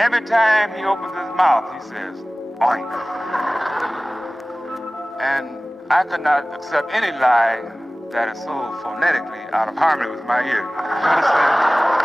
Every time he opens his mouth, he says, oink. And I could not accept any lie that is so phonetically out of harmony with my ear.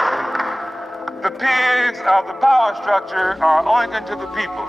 The pigs of the power structure are oinking to the people.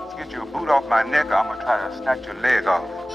Let's get your boot off my neck, or I'm gonna try to snatch your leg off.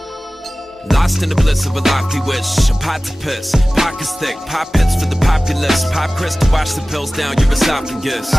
Lost in the bliss of a lofty wish. A pot to piss, pockets thick, pop for the populace. Pop to wash the pills down your esophagus.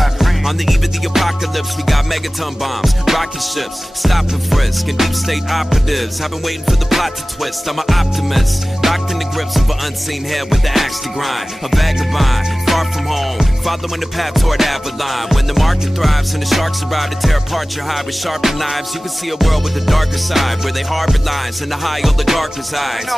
On the eve of the apocalypse, we got megaton bombs, rocket ships, stop and frisk, and deep state operatives. I've been waiting for the plot to twist. I'm an optimist, locked in the grips of an unseen head with the axe to grind. A vagabond, far from home, following the path toward Avalon. When the market thrives and the sharks arrive to tear apart your hide with sharpened knives, you can see a world with a darker side where they harbor lines and the high oligarchy dark resides.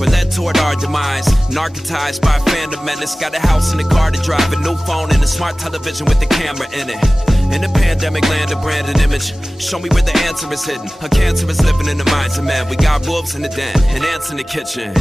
We're led toward our demise, narcotized by a phantom menace. Got a house and a car to drive, a new phone and a smart television with a camera in it. In the pandemic land, a branded image. Show me where the answer is hidden. A cancer is living in the minds of men. We got wolves in the den and ants in the kitchen.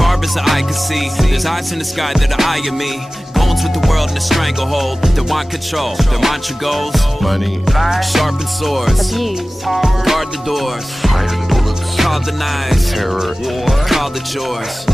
Far as the eye can see, there's eyes in the sky that are eyeing me. Bones with the world in a stranglehold. They want control. Their mantra goes money, sharpen swords, abuse, guard the doors, call the nines, terror, call the chores.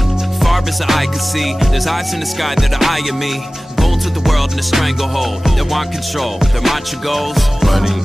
Far as the eye can see, there's eyes in the sky that are eyeing me. Bones with the world in a stranglehold. They want control. Their mantra goes money,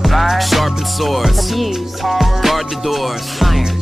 sharpen swords, abuse, guard the doors, fire,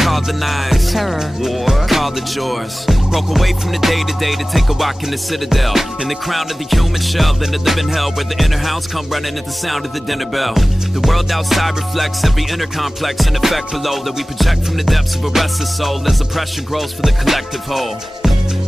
bullets, call the nines, terror, War. call the chores. Broke away from the day to day to take a walk in the citadel. In the crown of the human shell, then the living hell where the inner hounds come running at the sound of the dinner bell. The world outside reflects every inner complex and effect below that we project from the depths of a restless soul as the pressure grows for the collective whole.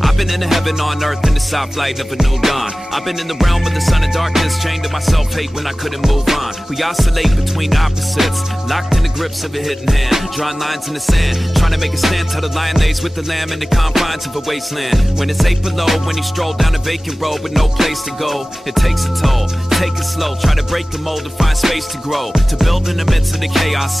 I've been in the heaven on earth in the soft light of a new dawn. I've been in the realm of the sun and darkness, chained to my self hate when I couldn't move on. We oscillate between opposites, locked in the grips of a hidden hand. Drawing lines in the sand, trying to make a stand till the lion lays with the lamb in the confines of a wasteland. When it's eight below, when you stroll down a vacant road with no place to go, it takes a toll. Take it slow, try to break the mold to find space to grow. To build in the midst of the chaos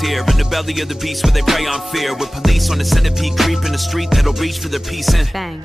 here, in the belly of the beast where they prey on fear. With police on the centipede creeping the street that'll reach for their peace and bang,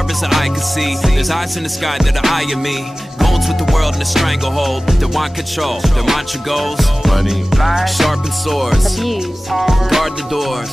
far as the eye can see. There's eyes in the sky that are eyeing me. Bones with the world in a stranglehold. They want control. Their mantra goes money, sharpen swords, abuse, guard the doors,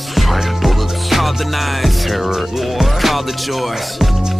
bullets, call the nines, terror, call the chores.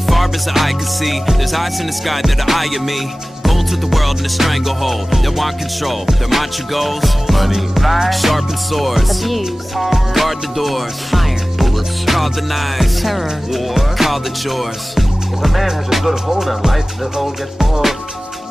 Far as the eye can see, there's eyes in the sky that are eyeing me. Bones with the world in a stranglehold. They want control. Their mantra goes money, sharpen swords, abuse, guard the doors, fire, bullets, call the nines, terror, call the chores. If a man has a good hold on life, the hold gets more,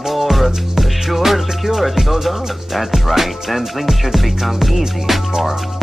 more uh, assured and secure as he goes on. That's right. Then things should become easy for him.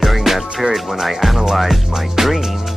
During that period when I analyzed my dreams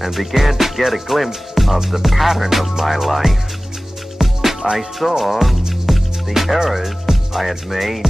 and began to get a glimpse of the pattern of my life, I saw the errors I had made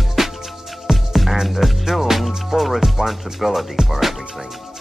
and assumed full responsibility for everything.